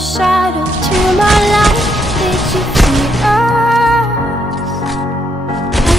shadow to my light. Did you feel us?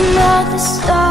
Another star.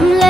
I'm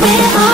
We are